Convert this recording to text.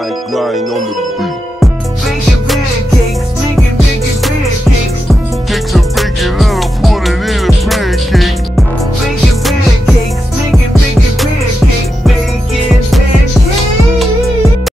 night grind on the beat.